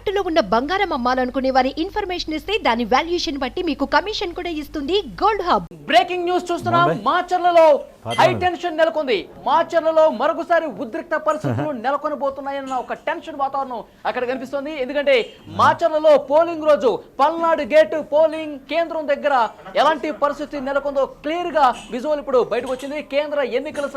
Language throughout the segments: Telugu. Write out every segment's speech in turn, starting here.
తాకట్టులో ఉన్న బంగారం అమ్మాలనుకునే వారి ఇన్ఫర్మేషన్ ఇస్తే దాని వాల్యుయేషన్ బట్టి మీకు కమిషన్ కూడా ఇస్తుంది గోల్డ్ హబ్ బ్రేకింగ్ న్యూస్ చూస్తున్నాం. మాచర్లలో హై. టెన్షన్ నెలకొంది. మాచర్లలో మరొకసారి ఉద్రిక్త పరిస్థితులు నెలకొనబోతున్నాయన్న ఒక టెన్షన్ వాతావరణం అక్కడ కనిపిస్తుంది. ఎందుకంటే మాచర్లలో పోలింగ్ రోజు పల్నాడు గేట్ పోలింగ్ కేంద్రం దగ్గర ఎలాంటి పరిస్థితి నెలకొందో క్లియర్గా విజువల్ ఇప్పుడు బయటకు వచ్చింది. కేంద్ర ఎన్నికల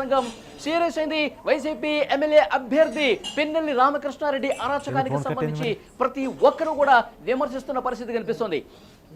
సంఘం సీరియస్ అయింది. వైసీపీ ఎమ్మెల్యే అభ్యర్థి పిన్నెల్లి రామకృష్ణారెడ్డి అరాచకానికి సంబంధించి ప్రతి ఒక్కరూ కూడా విమర్శిస్తున్న పరిస్థితి కనిపిస్తుంది.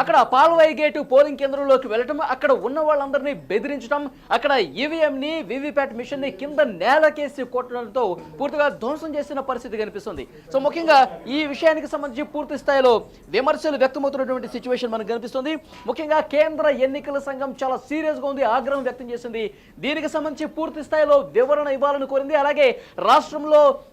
అక్కడ పాల్వాయి గేటు పోలింగ్ కేంద్రంలోకి వెళ్ళటం అక్కడ ఉన్న వాళ్ళందరినీ బెదిరించడం అక్కడ ఈవీఎంని వివిప్యాట్ మిషన్ని మిషన్ కింద నేలకేసి కొట్టడంతో పూర్తిగా ధ్వంసం చేసిన పరిస్థితి కనిపిస్తుంది. సో ముఖ్యంగా ఈ విషయానికి సంబంధించి పూర్తి స్థాయిలో విమర్శలు వ్యక్తమవుతున్నటువంటి సిచ్యువేషన్ మనకు కనిపిస్తుంది. ముఖ్యంగా కేంద్ర ఎన్నికల సంఘం చాలా సీరియస్గా ఉంది ఆగ్రహం వ్యక్తం చేసింది. దీనికి సంబంధించి పూర్తి స్థాయిలో వివరణ ఇవ్వాలని కోరింది. అలాగే రాష్ట్రంలో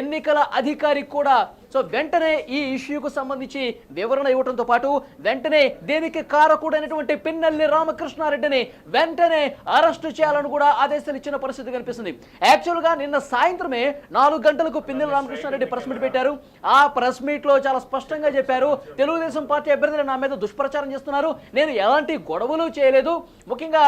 ఎన్నికల అధికారి కూడా సో వెంటనే ఈ ఇష్యూకు సంబంధించి వివరణ ఇవ్వడంతో పాటు వెంటనే దీనికి కారకుడైనటువంటి పిన్నెల్లి రామకృష్ణారెడ్డిని వెంటనే అరెస్టు చేయాలని కూడా ఆదేశాలు ఇచ్చిన పరిస్థితి కనిపిస్తుంది. యాక్చువల్గా నిన్న సాయంత్రమే నాలుగు గంటలకు పిన్నెల్లి రామకృష్ణారెడ్డి ప్రెస్ మీట్ పెట్టారు. ఆ ప్రెస్ మీట్లో చాలా స్పష్టంగా చెప్పారు. తెలుగుదేశం పార్టీ అభ్యర్థులు నా మీద దుష్ప్రచారం చేస్తున్నారు. నేను ఎలాంటి గొడవలు చేయలేదు. ముఖ్యంగా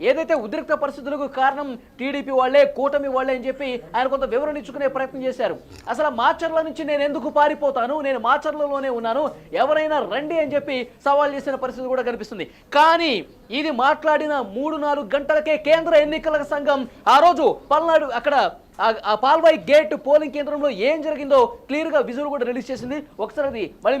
ఏదైతే ఉద్రిక్త పరిస్థితులకు కారణం టీడీపీ వాళ్ళే కూటమి వాళ్ళే అని చెప్పి ఆయన కొంత వివరణ ఇచ్చుకునే ప్రయత్నం చేశారు. అసలు మాచర్ల నుంచి నేను ఎందుకు పారిపోతాను నేను మాచర్లలోనే ఉన్నాను ఎవరైనా రండి అని చెప్పి సవాల్ చేసిన పరిస్థితి కూడా కనిపిస్తుంది. కానీ ఇది మాట్లాడిన మూడు నాలుగు గంటలకే కేంద్ర ఎన్నికల సంఘం ఆ రోజు పల్నాడు అక్కడ ఆ- పాల్వాయి గేట్ పోలింగ్ కేంద్రంలో ఏం జరిగిందో క్లియర్గా విజువల్ కూడా రిలీజ్ చేసింది. ఒకసారి అది మళ్ళీ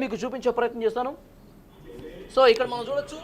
మీకు చూపించే ప్రయత్నం చేస్తాను. సో ఇక్కడ మనం చూడొచ్చు.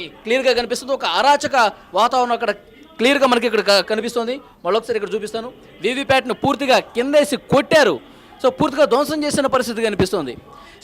మనకి క్లియర్గా కనిపిస్తుంది. ఒక అరాచక వాతావరణం అక్కడ క్లియర్గా మనకి ఇక్కడ కనిపిస్తుంది. మళ్ళొకసారి ఇక్కడ చూపిస్తాను. వీవీప్యాట్ను పూర్తిగా కిందేసి కొట్టారు. సో పూర్తిగా ధ్వంసం చేసిన పరిస్థితి కనిపిస్తుంది.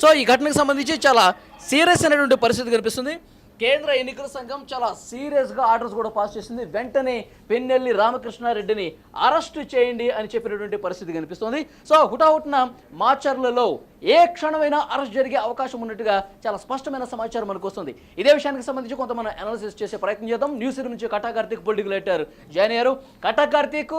సో ఈ ఘటనకు సంబంధించి చాలా సీరియస్ అయినటువంటి పరిస్థితి కనిపిస్తుంది. కేంద్ర ఎన్నికల సంఘం చాలా సీరియస్గా ఆర్డర్స్ కూడా పాస్ చేసింది. వెంటనే పెన్నెల్లి రామకృష్ణారెడ్డిని అరెస్ట్ చేయండి అని చెప్పినటువంటి పరిస్థితి కనిపిస్తుంది. సో హుటాహుట్న మాచర్లలో ఏ క్షణమైనా అరెస్ట్ జరిగే అవకాశం ఉన్నట్టుగా చాలా స్పష్టమైన సమాచారం మనకు వస్తుంది ఇదే విషయానికి సంబంధించి కొంత మనం అనాలిసిస్ చేసే ప్రయత్నం చేద్దాం. న్యూస్ నుంచి Kata Karthik political editor join అయ్యారు. కటా కార్తీక్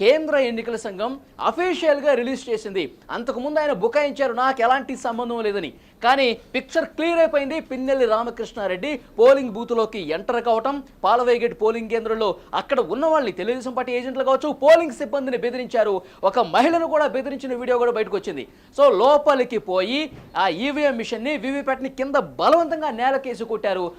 కేంద్ర ఎన్నికల సంఘం అఫీషియల్గా రిలీజ్ చేసింది. అంతకుముందు ఆయన బుకాయించారు. నాకు ఎలాంటి సంబంధం లేదని. కానీ పిక్చర్ క్లియర్ అయిపోయింది. పిన్నెల్లి రామకృష్ణారెడ్డి పోలింగ్ బూత్లోకి ఎంటర్ కావటం పాలవేగేట్ పోలింగ్ కేంద్రంలో అక్కడ ఉన్న వాళ్ళని తెలుగుదేశం పార్టీ ఏజెంట్లు కావచ్చు పోలింగ్ సిబ్బందిని బెదిరించారు. ఒక మహిళను కూడా బెదిరించిన వీడియో కూడా బయటకు వచ్చింది. సో లోపలికి పోయి ఆ ఈవీఎం మిషన్ని వీవీప్యాట్ని కింద బలవంతంగా నేలకేసి కొట్టారు.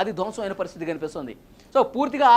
అది ధ్వంసమైన పరిస్థితి కనిపిస్తుంది. సో పూర్తిగా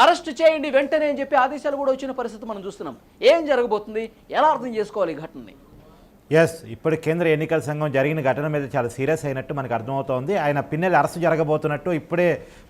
అరెస్ట్ చేయండి వెంటనే అని చెప్పి ఆదేశాలు కూడా వచ్చిన పరిస్థితి మనం చూస్తున్నాం. ఏం జరగబోతుంది? ఎలా అర్థం చేసుకోవాలి ఈ ఘటనని? ఎస్ ఇప్పుడు కేంద్ర ఎన్నికల సంఘం జరిగిన ఘటన మీద చాలా సీరియస్ అయినట్టు మనకు అర్థమవుతోంది. ఆయన పిన్నెల అరెస్ట్ జరగబోతున్నట్టు ఇప్పుడే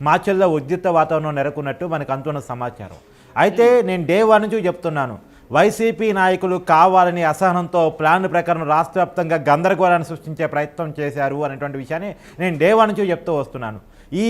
మార్చల్లో ఉద్రిక్త వాతావరణం నెలకొన్నట్టు మనకు అందుతున్న సమాచారం. అయితే నేను డే వన్ నుంచి చెప్తున్నాను. వైసీపీ నాయకులు కావాలని అసహనంతో ప్లాన్ ప్రకారం రాష్ట్ర వ్యాప్తంగా గందరగోళాన్ని సృష్టించే ప్రయత్నం చేశారు అనేటువంటి విషయాన్ని నేను డేవా నుంచి చెప్తూ వస్తున్నాను. ఈ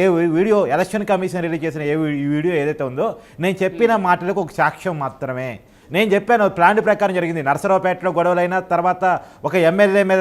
ఏ వీడియో ఎలక్షన్ కమిషన్ రిలీజ్ చేసిన ఏ ఈ వీడియో ఏదైతే ఉందో నేను చెప్పిన మాటలకు ఒక సాక్ష్యం మాత్రమే. నేను చెప్పాను ప్లాన్ ప్రకారం జరిగింది. నర్సరావుపేటలో గొడవలైన తర్వాత ఒక ఎమ్మెల్యే మీద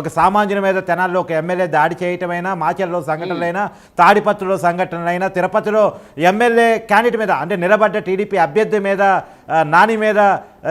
ఒక సామాన్యుల మీద తెనాల్లో ఒక ఎమ్మెల్యే దాడి చేయటమైనా మాచర్లో సంఘటనలైనా తాడిపత్రిలో సంఘటనలైనా తిరుపతిలో ఎమ్మెల్యే క్యాండిడేట్ మీద అంటే నిలబడ్డ టీడీపీ అభ్యర్థి మీద నాని మీద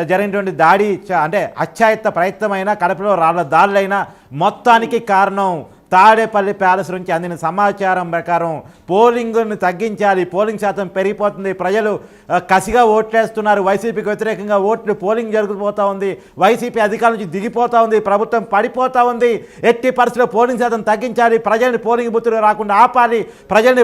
జరిగినటువంటి దాడి అంటే అత్యాయత్త ప్రయత్నమైనా కడపలో రాళ్ళ దాడులైనా మొత్తానికి కారణం తాడేపల్లి ప్యాలెస్ నుంచి అందిన సమాచారం ప్రకారం పోలింగ్ను తగ్గించాలి. పోలింగ్ శాతం పెరిగిపోతుంది. ప్రజలు కసిగా ఓట్లేస్తున్నారు. వైసీపీకి వ్యతిరేకంగా ఓట్లు పోలింగ్ జరిగిపోతూ ఉంది. వైసీపీ అధికారుల నుంచి దిగిపోతూ ఉంది. ప్రభుత్వం పడిపోతూ ఉంది. ఎట్టి పరిస్థితిలో పోలింగ్ శాతం తగ్గించాలి. ప్రజల్ని పోలింగ్ బుత్తులు రాకుండా ఆపాలి. ప్రజల్ని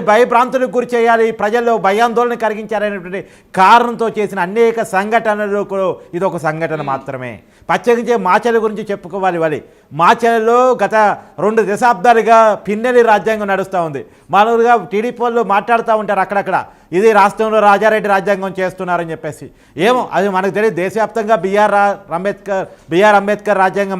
భయభ్రాంతులకు గురి చేయాలి. ప్రజల్లో భయాందోళన కలిగించాలనేటువంటి కారణంతో చేసిన అనేక సంఘటనలు కూడా ఇది ఒక సంఘటన మాత్రమే. ప్రత్యేకించే మాచల గురించి చెప్పుకోవాలి. వాళ్ళు మాచలలో గత రెండు దశాబ్దాలుగా పిన్నెలి రాజ్యాంగం నడుస్తూ ఉంది. మామూలుగా టీడీపీ వాళ్ళు మాట్లాడుతూ ఉంటారు అక్కడక్కడ. ఇది రాష్ట్రంలో రాజారెడ్డి రాజ్యాంగం చేస్తున్నారని చెప్పేసి. ఏమో అది మనకు తెలియదు. దేశవ్యాప్తంగా బిఆర్ అంబేద్కర్ బిఆర్ అంబేద్కర్ రాజ్యాంగం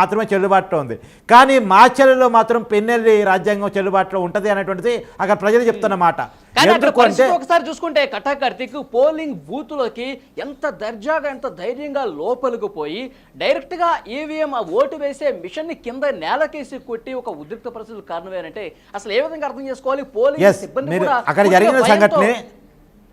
మాత్రమే చెల్లుబాటులో ఉంది. కానీ మాచర్లలో మాత్రం పెన్నెల్లి రాజ్యాంగం చెల్లుబాటులో ఉంటుంది అనేటువంటిది అక్కడ ప్రజలు చెప్తున్న మాట. కానీ అక్కడ ఎందుకు అంటే పరిస్థితి ఒకసారి చూసుకుంటే కట్టా కార్తీక్ పోలింగ్ బూతులకి ఎంత దర్జాగా ఎంత ధైర్యంగా లోపలికి పోయి డైరెక్ట్గా ఈవీఎం ఆ ఓటు వేసే మిషన్ని కింద నేలకేసి కొట్టి ఒక ఉద్రిక్త పరిస్థితులు కారణమేనంటే అసలు ఏ విధంగా అర్థం చేసుకోవాలి? పోలింగ్ సిబ్బంది అక్కడ జరిగిన సంఘటనే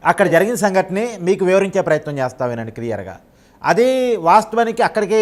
అక్కడ జరిగిన సంఘటనే మీకు వివరించే ప్రయత్నం చేస్తా వినండి క్లియర్గా. అది వాస్తవానికి అక్కడికి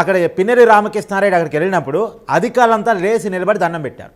అక్కడ పిన్నెరి రామకృష్ణారెడ్డి అక్కడికి వెళ్ళినప్పుడు అధికారులంతా లేచి నిలబడి దండం పెట్టారు.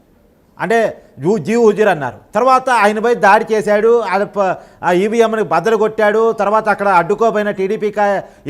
అంటే జూ జీవ్ హుజూర్ అన్నారు. తర్వాత ఆయనపై దాడి చేశాడు ఆ ఈవీఎంని బద్దలు కొట్టాడు తర్వాత అక్కడ అడ్డుకోపోయిన టీడీపీ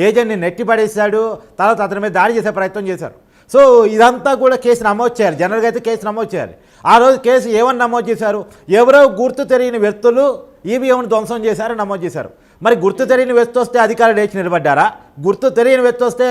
ఏజెంట్ని నెట్టి పడేశాడు తర్వాత అతని మీద దాడి చేసే ప్రయత్నం చేశారు. సో ఇదంతా కూడా కేసు నమోదు చేయాలి. జనరల్గా అయితే కేసు నమోదు చేయాలి. ఆ రోజు కేసు ఏమని నమోదు చేశారు? ఎవరో గుర్తు తెలియని వ్యక్తులు ఈవీఎంను ధ్వంసం చేశారు నమోదు చేశారు. మరి గుర్తు తెలియని వ్యక్తి వస్తే అధికారులు లేచి నిలబడ్డారా? గుర్తు తెలియని వ్యక్తి వస్తే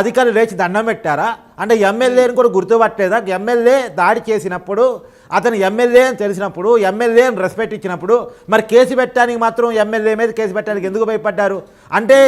అధికారులు లేచి దండం పెట్టారా? అంటే ఎమ్మెల్యేని కూడా గుర్తుపట్టలేదా ఎమ్మెల్యే దాడి చేసినప్పుడు అతను ఎమ్మెల్యే అని తెలిసినప్పుడు ఎమ్మెల్యే అని రెస్పెక్ట్ ఇచ్చినప్పుడు మరి కేసు పెట్టడానికి మాత్రం ఎమ్మెల్యే మీద కేసు పెట్టడానికి ఎందుకు భయపడ్డారు? అంటే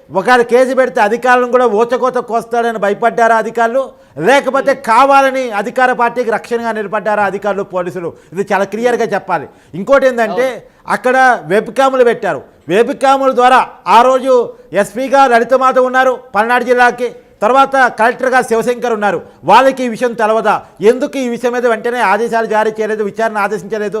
ఒకవేళ కేసు పెడితే అధికారులను కూడా ఊచకోత కోస్తాడని భయపడ్డారా అధికారులు? లేకపోతే కావాలని అధికార పార్టీకి రక్షణగా నిలబడ్డారా అధికారులు పోలీసులు? ఇది చాలా క్లియర్గా చెప్పాలి. ఇంకోటి ఏంటంటే అక్కడ వెబ్ క్యాములు పెట్టారు. వెబ్ క్యాముల ద్వారా ఆ రోజు ఎస్పీగా లలితమాత ఉన్నారు పల్నాడు జిల్లాకి. తర్వాత కలెక్టర్గా శివశంకర్ ఉన్నారు. వాళ్ళకి ఈ విషయం తెలవదా? ఎందుకు ఈ విషయం మీద వెంటనే ఆదేశాలు జారీ చేయలేదు విచారణ ఆదేశించలేదు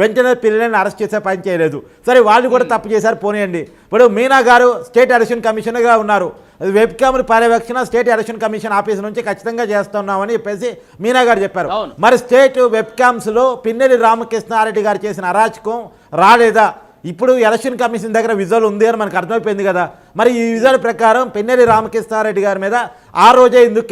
వెంటనే పిల్లలను అరెస్ట్ చేసే పని చేయలేదు. సరే వాళ్ళు కూడా తప్పు చేశారు పోనీయండి. ఇప్పుడు మీనా గారు స్టేట్ ఎలక్షన్ కమిషనర్గా ఉన్నారు. వెబ్ క్యామరా పర్యవేక్షణ స్టేట్ ఎలక్షన్ కమిషన్ ఆఫీస్ నుంచి ఖచ్చితంగా చేస్తున్నామని చెప్పేసి మీనా గారు చెప్పారు. మరి స్టేట్ వెబ్ క్యామ్స్లో పిన్నెల్లి రామకృష్ణారెడ్డి గారు చేసిన అరాచకం రాలేదా? ఇప్పుడు ఎలక్షన్ కమిషన్ దగ్గర విజువల్ ఉంది అని మనకు అర్థమైపోయింది కదా. మరి ఈ విజువల్ ప్రకారం పిన్నెల్లి రామకృష్ణారెడ్డి గారి మీద ఆ రోజే ఎందుకు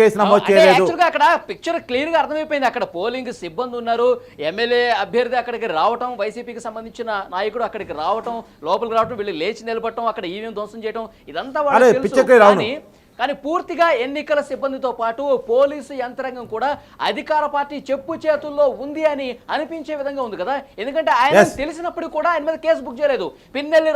కేసు నమోదు చేయలేదు? అక్కడ పిక్చర్ క్లియర్గా అర్థమైపోయింది. అక్కడ పోలింగ్ సిబ్బంది ఉన్నారు. ఎమ్మెల్యే అభ్యర్థి అక్కడికి రావటం వైసీపీకి సంబంధించిన నాయకుడు అక్కడికి రావటం లోపలికి రావటం వీళ్ళు లేచి నిలబడటం అక్కడ ఈవీఎం ధ్వంసం చేయడం ఇదంతా వాళ్ళకి కానీ పూర్తిగా ఎన్నికల సిబ్బందితో పాటు పోలీసు యంత్రాంగం కూడా అధికార పార్టీ చెప్పు చేతుల్లో ఉంది అని అనిపించే విధంగా ఉంది కదా? ఎందుకంటే ఆయన. తెలిసినప్పుడు కూడా ఆయన మీద కేసు బుక్ చేయలేదు. పిన్నెల్లి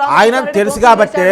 ఆయన తెలుసు కాబట్టే.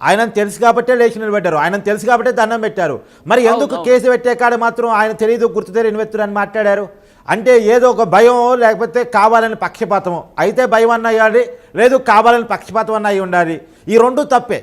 ఆయన తెలుసు కాబట్టే లేచి నిలబెట్టారు ఆయన తెలుసు కాబట్టే దండం పెట్టారు. మరి ఎందుకు. కేసు పెట్టే కాడ మాత్రం ఆయన తెలియదు గుర్తు తెలియని వ్యక్తులు అని మాట్లాడారు? అంటే ఏదో ఒక భయం లేకపోతే కావాలని పక్షపాతము. అయితే భయం అన్న లేదు కావాలని పక్షపాతం అన్న ఉండాలి. ఈ రెండు తప్పే.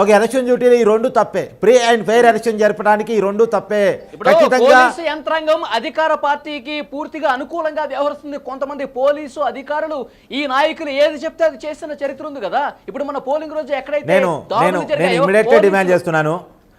ఒక ఎలక్షన్ డ్యూటీలో ఈ రెండు తప్పే. ప్రీ అండ్ ఫెయిర్ ఎలక్షన్ జరపడానికి ఈ రెండు తప్పే. ఖచ్చితంగా యంత్రాంగం అధికార పార్టీకి పూర్తిగా అనుకూలంగా వ్యవహరిస్తుంది. కొంతమంది పోలీసు అధికారులు ఈ నాయకులు ఏది చెప్తే అది చేసిన చరిత్ర ఉంది కదా. ఇప్పుడు మన పోలింగ్ రోజు ఎక్కడైతే నేను డిమాండ్ చేస్తున్నాను.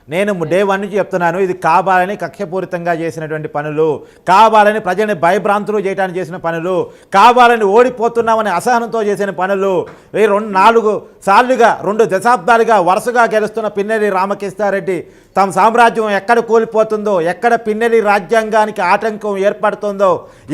నేను డే వన్ నుంచి చెప్తున్నాను ఇది కావాలని కక్షపూరితంగా చేసినటువంటి పనులు కావాలని ప్రజల్ని భయభ్రాంతులు చేయడానికి చేసిన పనులు కావాలని ఓడిపోతున్నామని అసహనంతో చేసిన పనులు ఈ రెండు నాలుగు సార్లుగా రెండు దశాబ్దాలుగా వరుసగా గెలుస్తున్న పిన్నెల్లి రామకృష్ణారెడ్డి తమ సామ్రాజ్యం ఎక్కడ కూలిపోతుందో ఎక్కడ పిన్నెలి రాజ్యాంగానికి ఆటంకం ఏర్పడుతుందో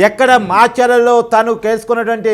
ఎక్కడ మాచర్లలో తను కేసుకున్నటువంటి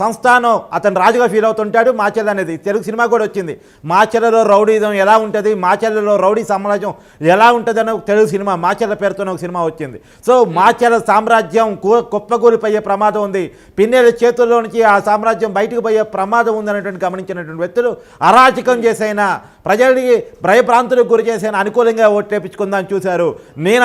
సంస్థానం అతను రాజుగా ఫీల్ అవుతుంటాడు మాచర్ల అనేది. తెలుగు సినిమా కూడా వచ్చింది. మాచర్లలో రౌడీజం ఎలా ఉంటుంది? మాచర్లలో రౌడీ సామ్రాజ్యం ఎలా ఉంటుంది అని తెలుగు సినిమా మాచర్ల పేరుతో ఒక సినిమా వచ్చింది. సో మాచర్ల సామ్రాజ్యం కుప్పగూలిపోయే ప్రమాదం ఉంది. పిన్నెల చేతుల్లో నుంచి ఆ సామ్రాజ్యం బయటకు పోయే ప్రమాదం ఉందనేటువంటి గమనించినటువంటి వ్యక్తులు అరాచకం చేసైనా ప్రజలకి భయభ్రాంతులకు గురి చేసిన అనుకూలంగా ఓట్లేపించుకుందాం చూశారు. నేను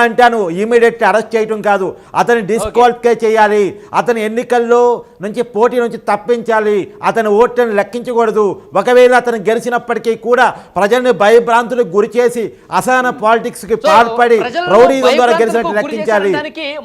అంటాను ఇమీడియట్ అరెస్ట్ చేయటం కాదు. అతని డిస్క్వాలిఫై చేయాలి. అతని ఎన్నికల్లో నుంచి పోటీ నుంచి తప్పించాలి. అతని ఓట్లను లెక్కించకూడదు. ఒకవేళ అతను గెలిచినప్పటికీ కూడా ప్రజల్ని భయభ్రాంతులకు గురి చేసి అసహన పాలిటిక్స్కి సో, పాల్పడి రౌడీజం ద్వారా గెలిచినట్టు లెక్కించాలి.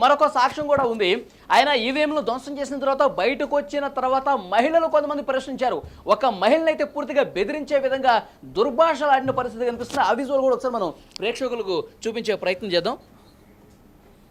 మరొక సాక్ష్యం కూడా ఉంది. ఆయన ఈవీఎంలు ధ్వంసం చేసిన తర్వాత బయటకు వచ్చిన తర్వాత మహిళలు కొంతమంది ప్రశ్నించారు. ఒక మహిళను అయితే పూర్తిగా బెదిరించే విధంగా దుర్భాషలాడిన పరిస్థితి కనిపిస్తుంది. ఆ విజువల్ కూడా ఒకసారి మనం ప్రేక్షకులకు చూపించే ప్రయత్నం చేద్దాం.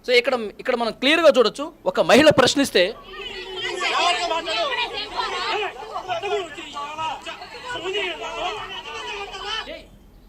సో ఇక్కడ ఇక్కడ మనం క్లియర్గా చూడొచ్చు. ఒక మహిళ ప్రశ్నిస్తే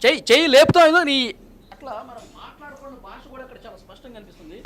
చెయ్యి చెయ్యి లేపుతాం ఏదో నీ అట్లా మనం మాట్లాడుకున్న భాష కూడా ఇక్కడ చాలా స్పష్టంగా కనిపిస్తుంది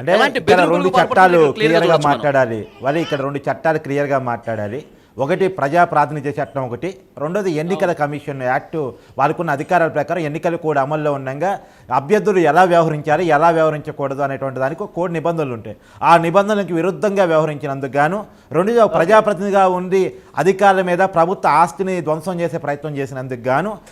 అంటే ఇక్కడ రెండు చట్టాలు గా క్లియర్గా. మాట్లాడాలి. వాళ్ళు ఇక్కడ రెండు చట్టాలు క్లియర్గా మాట్లాడాలి. ఒకటి ప్రజా ప్రాతినిధ్య చట్టం ఒకటి. రెండోది ఎన్నికల కమిషన్ యాక్ట్. వాళ్ళకున్న అధికారాల ప్రకారం ఎన్నికలు కూడా అమల్లో ఉండగా అభ్యర్థులు ఎలా వ్యవహరించాలి ఎలా వ్యవహరించకూడదు అనేటువంటి దానికి కోడ్ నిబంధనలు ఉంటాయి. ఆ నిబంధనలకు విరుద్ధంగా వ్యవహరించినందుకు గాను రెండోది ప్రజాప్రతినిధిగా ఉండి అధికారుల మీద ప్రభుత్వ ఆస్తిని ధ్వంసం చేసే ప్రయత్నం చేసినందుకు గాను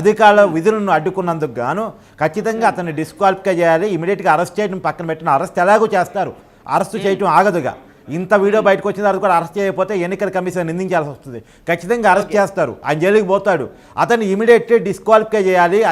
అధికారుల విధులను అడ్డుకున్నందుకు గాను ఖచ్చితంగా అతన్ని డిస్క్వాలిఫై చేయాలి ఇమీడియట్గా అరెస్ట్ చేయడం పక్కన పెట్టిన అరెస్ట్ ఎలాగో చేస్తారు. అరెస్ట్ చేయటం ఆగదుగా. ఇంత వీడియో బయటకు వచ్చిన తర్వాత కూడా అరెస్ట్ చేయకపోతే ఎన్నికల కమిషన్ నిందించాల్సి వస్తుంది. ఖచ్చితంగా అరెస్ట్ చేస్తారు. ఆయన జైలుకి పోతాడు. అతన్ని ఇమీడియట్ డిస్క్వాలిఫై చేయాలి.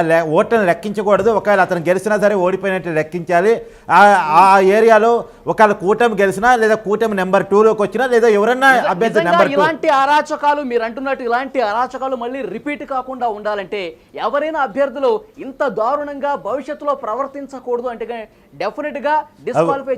లే- ఓట్లను లెక్కించకూడదు. ఒకవేళ అతను గెలిచినా సరే ఓడిపోయినట్టు లెక్కించాలి. ఆ- ఏరియాలో ఒకవేళ కూటమి గెలిచినా లేదా కూటమి నెంబర్ టూలోకి వచ్చినా లేదా ఎవరన్నా అభ్యర్థి నెంబర్ ఇలాంటి అరాచకాలు మీరు అంటున్నట్టు ఇలాంటి అరాచకాలు మళ్ళీ రిపీట్ కాకుండా ఉండాలంటే ఎవరైనా అభ్యర్థులు ఇంత దారుణంగా భవిష్యత్తులో ప్రవర్తించకూడదు అంటే డెఫినెట్గా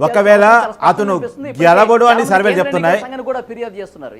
ఒకవేళ అతను గెలవడు అని సర్వేలు చెప్తున్నాయి. కూడా ఫిర్యాదు చేస్తున్నారు.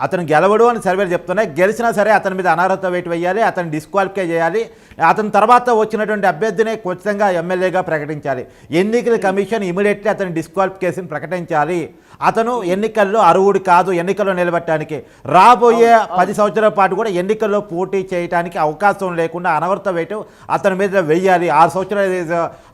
అతను గెలవడు అని సర్వేలు చెప్తున్నాయి. గెలిచినా సరే అతని మీద అనర్హత వేటు వేయాలి అతను డిస్క్వాలిఫై చేయాలి. అతని తర్వాత వచ్చినటువంటి అభ్యర్థిని ఖచ్చితంగా ఎమ్మెల్యేగా ప్రకటించాలి. ఎన్నికల కమిషన్ ఇమీడియట్లీ అతని డిస్క్వాలిఫికేషన్ ప్రకటించాలి. అతను ఎన్నికల్లో అర్హుడు కాదు ఎన్నికల్లో నిలబెట్టడానికి రాబోయే పది సంవత్సరాల పాటు కూడా ఎన్నికల్లో పోటీ చేయడానికి అవకాశం లేకుండా అనవర్త వేటు అతని మీద వెయ్యాలి ఆరు సంవత్సరాలు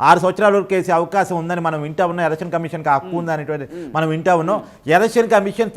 ఆరు సంవత్సరాల వరకు వేసే అవకాశం ఉందని మనం వింటా ఉన్నాం. ఎలక్షన్ కమిషన్కి హక్కు ఉంది అనేటువంటి మనం వింటా ఉన్నాం. ఎలక్షన్ కమిషన్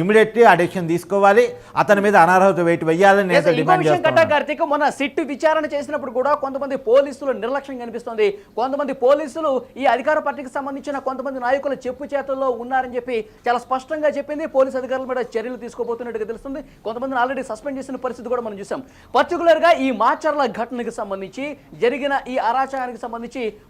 ఇమీడియట్లీ ఆ డెసిషన్ తీసుకోవాలి. అతని మీద అనర్హత వేటు వెయ్యాలని నేను డిమాండ్ కార్తీక్ మొన్న సిట్ విచారణ చేసినప్పుడు కూడా కొంతమంది పోలీసులు నిర్లక్ష్యం కనిపిస్తుంది. కొంతమంది పోలీసులు ఈ అధికార పార్టీకి సంబంధించిన కొంతమంది నాయకుల చెప్పు చేతుల్లో ఉన్నారని చెప్పి చెప్పి చాలా స్పష్టంగా చెప్పింది. పోలీస్ అధికారుల మీద చర్యలు తీసుకోబోతున్నట్టుగా తెలుస్తుంది. కొంతమందిని ఆల్రెడీ సస్పెండ్ చేసిన పరిస్థితి కూడా మనం చూసాం పర్టికులర్గా ఈ మాచర్ల ఘటనకి సంబంధించి జరిగిన ఈ అరాచకానికి సంబంధించి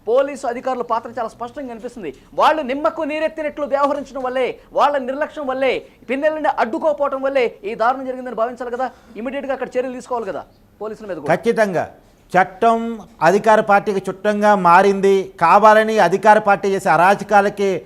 పోలీసు అధికారుల పాత్ర చాలా స్పష్టంగా కనిపిస్తుంది. వాళ్ళు నిమ్మకు నీరెత్తినట్లు వ్యవహరించడం వల్లే వాళ్ళ నిర్లక్ష్యం వల్లే పిన్నెల్ని అడ్డుకోపోవడం వల్లే ఈ దారుణం జరిగిందని భావించాలి కదా. ఇమీడియట్గా అక్కడ చర్యలు తీసుకోవాలి కదా పోలీసుల మీద ఖచ్చితంగా. చట్టం అధికార పార్టీకి చుట్టంగా మారింది. కావాలని అధికార పార్టీ చేసే అరాచకాలకి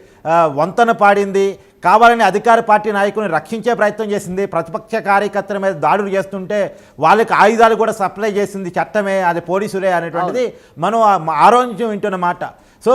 వంతన పాడింది. కావాలని అధికార పార్టీ నాయకుని రక్షించే ప్రయత్నం చేసింది. ప్రతిపక్ష కార్యకర్తల మీద దాడులు చేస్తుంటే వాళ్ళకి ఆయుధాలు కూడా సప్లై చేసింది చట్టమే అది పోలీసులే అనేటువంటిది మనం ఆ- ఆ రోజు వింటున్న మాట. సో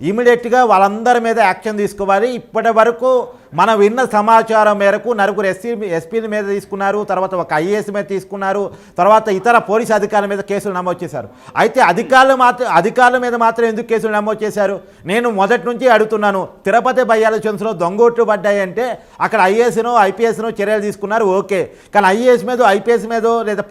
ఇమీడియట్గా వాళ్ళందరి మీద యాక్షన్ తీసుకోవాలి. ఇప్పటి వరకు మనం విన్న సమాచారం మేరకు నలుగురు ఎస్సీ ఎస్పీల మీద తీసుకున్నారు తర్వాత ఒక ఐఏఎస్ మీద తీసుకున్నారు తర్వాత ఇతర పోలీస్ అధికారుల మీద కేసులు నమోదు చేశారు. అయితే అధికారులు మాత్రం అధికారుల మీద మాత్రం ఎందుకు కేసులు నమోదు చేశారు? నేను మొదటి నుంచి అడుగుతున్నాను. తిరుపతి బయ్యాల చెన్స్లో దొంగోట్లు పడ్డాయంటే అక్కడ ఐఏఎస్ను ఐపీఎస్ను చర్యలు తీసుకున్నారు ఓకే. కానీ ఐఏఎస్ మీద ఐపీఎస్ మీద లేదా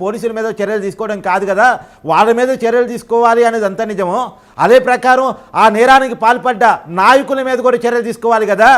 పోలీసుల మీద చర్యలు తీసుకోవడం కాదు కదా. వాళ్ళ మీద చర్యలు తీసుకోవాలి అనేది అంత నిజమో? అదే ప్రకారం ఆ నేరానికి పాల్పడ్డ నాయకుల మీద కూడా చర్యలు తీసుకోవాలి కదా.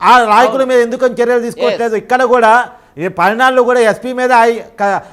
ఆ నాయకుల మీద ఎందుకని చర్యలు తీసుకోవట్లేదు? ఇక్కడ కూడా ఈ పరిణామాలు కూడా ఎస్పీ మీద ఐ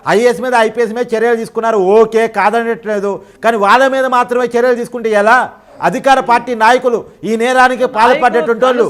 ఐఏఎస్ మీద ఐపీఎస్ మీద చర్యలు తీసుకున్నారు. ఓకే కాదనట్లేదు. కానీ వాళ్ళ మీద మాత్రమే చర్యలు తీసుకుంటే ఎలా? అధికార పార్టీ నాయకులు ఈ నేరానికి పాల్పడ్డటువంటి వాళ్ళు.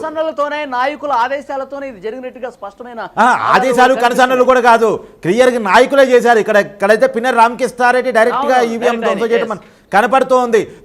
నాయకుల ఆదేశాలతోనే ఇది జరిగినట్టుగా స్పష్టమైన ఆ, ఆదేశాలు కనసన్నలు కూడా కాదు. క్లియర్గా నాయకులే చేశారు. ఇక్కడ ఇక్కడైతే పిన్నర్ రామకృష్ణారెడ్డి డైరెక్ట్గా అవును, ఈవీఎం ధ్వంసం చేయడం కనపడుతూ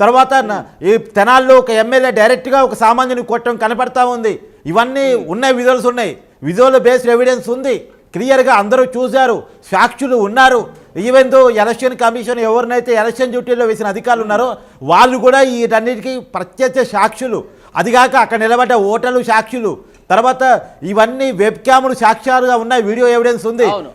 తర్వాత న- ఈ తెనాల్లో ఒక ఎమ్మెల్యే డైరెక్ట్గా ఒక సామాన్యుని కొట్టడం కనపడతా ఉంది. ఇవన్నీ ఉన్నాయి విజువల్స్ ఉన్నాయి. విజువల్ బేస్డ్ ఎవిడెన్స్ ఉంది. క్లియర్గా అందరూ చూశారు. సాక్షులు ఉన్నారు. ఈవెన్ దో ఎలక్షన్ కమిషన్ ఎవరినైతే ఎలక్షన్ డ్యూటీలో వేసిన అధికారులు ఉన్నారో వాళ్ళు కూడా వీటన్నిటికీ ప్రత్యక్ష సాక్షులు. అదిగాక అక్కడ నిలబడ్డ ఓటర్లు సాక్షులు. తర్వాత ఇవన్నీ వెబ్ క్యాములు సాక్ష్యాలుగా ఉన్నాయి వీడియో ఎవిడెన్స్ ఉంది.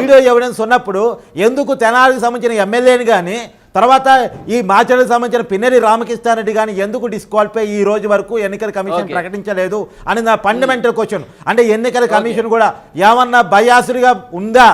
వీడియో ఎవిడెన్స్ ఉన్నప్పుడు ఎందుకు తెనాలికి సంబంధించిన ఎమ్మెల్యేని కానీ తర్వాత ఈ మాచర్లకు సంబంధించిన పిన్నెరి రామకృష్ణారెడ్డి కానీ ఎందుకు డిస్క్వాలిఫై ఈ రోజు వరకు ఎన్నికల కమిషన్. ప్రకటించలేదు అని నా ఫండమెంటల్ క్వశ్చన్ అంటే ఎన్నికల కమిషన్ కూడా ఏమన్నా బయాసులుగా ఉందా?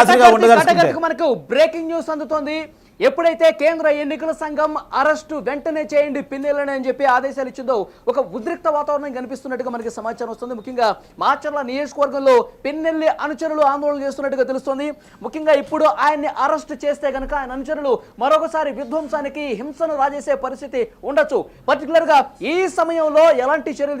ఉండదలుచుకుంటే. కటకటకు మనకు బ్రేకింగ్ న్యూస్ అందుతోంది. ఎప్పుడైతే కేంద్ర ఎన్నికల సంఘం అరెస్టు వెంటనే చేయండి పిన్నెలని అని చెప్పి ఆదేశాలు ఇచ్చిందో ఒక ఉద్రిక్త వాతావరణం కనిపిస్తున్నట్టుగా మనకి సమాచారం వస్తుంది. ముఖ్యంగా మాచర్ల నియోజకవర్గంలో పిన్నెల్లి అనుచరులు ఆందోళన చేస్తున్నట్టుగా తెలుస్తుంది. ముఖ్యంగా ఇప్పుడు ఆయన్ని అరెస్ట్ చేస్తే కనుక ఆయన అనుచరులు మరొకసారి విధ్వంసానికి హింసను రాజేసే పరిస్థితి ఉండొచ్చు. పర్టికులర్గా ఈ సమయంలో ఎలాంటి చర్యలు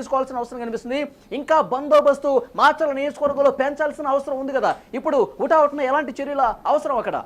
తీసుకోవాల్సిన అవసరం కనిపిస్తుంది. ఇంకా బందోబస్తు మాచర్ల నియోజకవర్గంలో పెంచాల్సిన అవసరం ఉంది కదా. ఇప్పుడు ఉటావుట్న ఎలాంటి చర్యల అవసరం అక్కడ?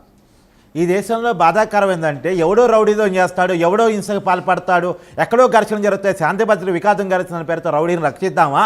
ఈ దేశంలో బాధాకరం ఏంటంటే ఎవడో రౌడీతో చేస్తాడు ఎవడో హింసకు పాల్పడతాడు ఎక్కడో ఘర్షణ జరుగుతాయి శాంతి భద్రత వికాసం జరుగుతున్న పేరుతో రౌడీని రక్షిద్దామా?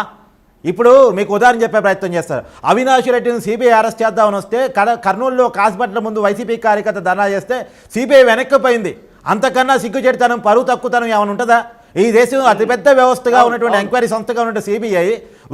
ఇప్పుడు మీకు ఉదాహరణ చెప్పే ప్రయత్నం చేస్తారు. అవినాష్ రెడ్డిని సిబిఐ అరెస్ట్ చేద్దామని వస్తే కడ కర్నూలులో ఒక హాస్పిటల్ ముందు వైసీపీ కార్యకర్త ధర్నా చేస్తే సిబిఐ వెనక్కిపోయింది. అంతకన్నా సిగ్గుచేటుతనం పరువు తక్కువతనం ఏమైనా ఉంటుందా? ఈ దేశం అతిపెద్ద వ్యవస్థగా ఉన్నటువంటి ఎంక్వైరీ సంస్థగా ఉన్న సిబిఐ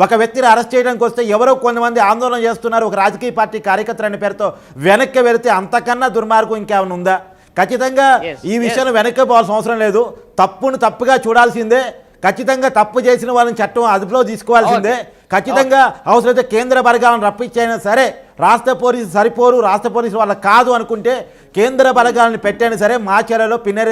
ఒక వ్యక్తిని అరెస్ట్ చేయడానికి వస్తే ఎవరో కొంతమంది ఆందోళన చేస్తున్నారు ఒక రాజకీయ పార్టీ కార్యకర్త అనే పేరుతో వెనక్కి వెళితే అంతకన్నా దుర్మార్గం ఇంకేమైనా ఉందా? ఖచ్చితంగా ఈ విషయంలో వెనక్కి పోవాల్సిన అవసరం లేదు. తప్పును తప్పుగా చూడాల్సిందే. ఖచ్చితంగా తప్పు చేసిన వాళ్ళని చట్టం అదుపులో తీసుకోవాల్సిందే. ఖచ్చితంగా అవసరమైతే కేంద్ర బలగాలను రప్పించైనా సరే రాష్ట్ర పోలీసు సరిపోరు రాష్ట్ర పోలీసు వాళ్ళ కాదు అనుకుంటే కేంద్ర బలగాలను పెట్టైనా సరే మాచర్యలో పిన్నెరి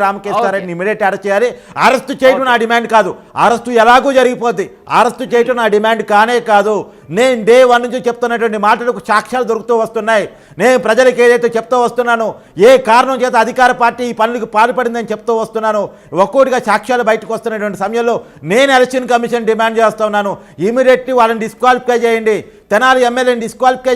రామకృష్ణారెడ్డిని ఇమీడియట్ అరెస్ట్ చేయాలి. అరెస్ట్ చేయడం నా డిమాండ్ కాదు. అరెస్టు ఎలాగూ జరిగిపోద్ది. అరెస్టు చేయడం నా డిమాండ్ కానే కాదు. నేను డే వన్ నుంచి చెప్తున్నటువంటి మాటలకు సాక్ష్యాలు దొరుకుతూ వస్తున్నాయి. నేను ప్రజలకు ఏదైతే చెప్తూ వస్తున్నానో ఏ కారణం చేత అధికార పార్టీ ఈ పనులకు పాల్పడిందని చెప్తూ వస్తున్నాను ఒక్కోటిగా సాక్ష్యాలు బయటకు వస్తున్నటువంటి సమయంలో నేను ఎలక్షన్ కమిషన్ డిమాండ్ చేస్తా ఉన్నాను. ఇమీడియట్లీ వాళ్ళని డిస్క్వాలిఫై చేయండి. తెనాలి ఎమ్మెల్యేని డిస్క్వాలిఫై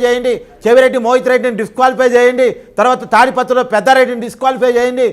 చేయండి. చెవిరెడ్డి మోహిత్ రెడ్డిని డిస్క్వాలిఫై చేయండి. తర్వాత తాడిపత్రిలో పెద్దారెడ్డిని డిస్క్వాలిఫై చేయండి.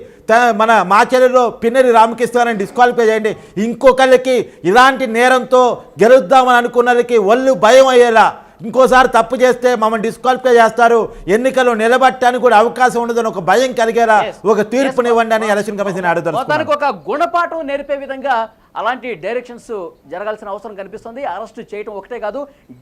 మన మాచర్యలో పిన్నెరి రామకృష్ణారాన్ని డిస్క్వాలిఫై చేయండి. ఇంకొకళ్ళకి ఇలాంటి నేరంతో గెలుద్దామని అనుకున్నలకి ఒళ్ళు భయం అయ్యేలా. ఇంకోసారి తప్పు చేస్తే మమ్మల్ని డిస్క్వాలిఫై చేస్తారు. ఎన్నికల్లో నిలబట్టడానికి కూడా అవకాశం ఉండదని ఒక భయం కలిగేలా. ఒక తీర్పునివ్వండి అని ఎలక్షన్ కమిషన్ అడుగుతారు ఒక గుణపాఠం నేర్పే విధంగా అలాంటి డైరెక్షన్స్ జరగాల్సిన అవసరం కనిపిస్తుంది. అరెస్ట్ చేయటం ఒకటే కాదు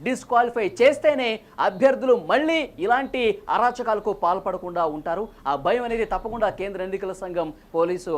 డిస్క్వాలిఫై చేస్తేనే అభ్యర్థులు మళ్ళీ ఇలాంటి అరాచకాలకు పాల్పడకుండా ఉంటారు. ఆ భయం అనేది తప్పకుండా కేంద్ర ఎన్నికల సంఘం పోలీసు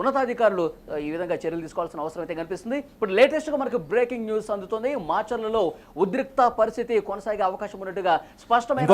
ఉన్నతాధికారులు ఈ విధంగా చర్యలు తీసుకోవాల్సిన అవసరం అయితే కనిపిస్తుంది. ఇప్పుడు లేటెస్ట్గా మనకు బ్రేకింగ్ న్యూస్ అందుతుంది. మాచర్లలో ఉద్రిక్త పరిస్థితి కొనసాగే అవకాశం ఉన్నట్టుగా స్పష్టమైన.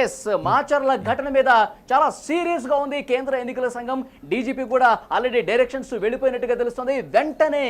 ఎస్ మాచర్ల ఘటన మీద చాలా సీరియస్గా ఉంది కేంద్ర ఎన్నికల సంఘం. డీజీపీ కూడా ఆల్రెడీ డైరెక్షన్స్ వెళ్ళిపోయినట్టుగా తెలుస్తుంది. వెంటనే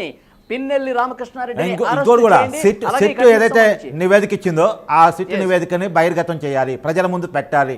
పిన్నెల్లి రామకృష్ణారెడ్డి ఇంకోటి కూడా సిట్ సిట్ ఏదైతే నివేదిక ఇచ్చిందో ఆ సిట్. నివేదికని బహిర్గతం చేయాలి. ప్రజల ముందు పెట్టాలి.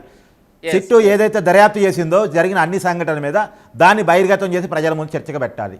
సిట్టు ఏదైతే దర్యాప్తు చేసిందో జరిగిన అన్ని సంఘటనల మీద దాన్ని బహిర్గతం చేసి ప్రజల ముందు చర్చగా పెట్టాలి.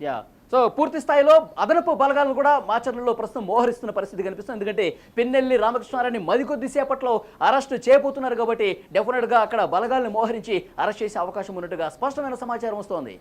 యా సో పూర్తి స్థాయిలో అదనపు బలగాలను కూడా మాచర్లలో ప్రస్తుతం మోహరిస్తున్న పరిస్థితి కనిపిస్తుంది. ఎందుకంటే పిన్నెల్లి రామకృష్ణారాన్ని మరికొద్ది సేపట్లో అరెస్ట్ చేయబోతున్నారు కాబట్టి డెఫినెట్గా అక్కడ బలగాలను మోహరించి అరెస్ట్ చేసే అవకాశం ఉన్నట్టుగా స్పష్టమైన సమాచారం వస్తోంది.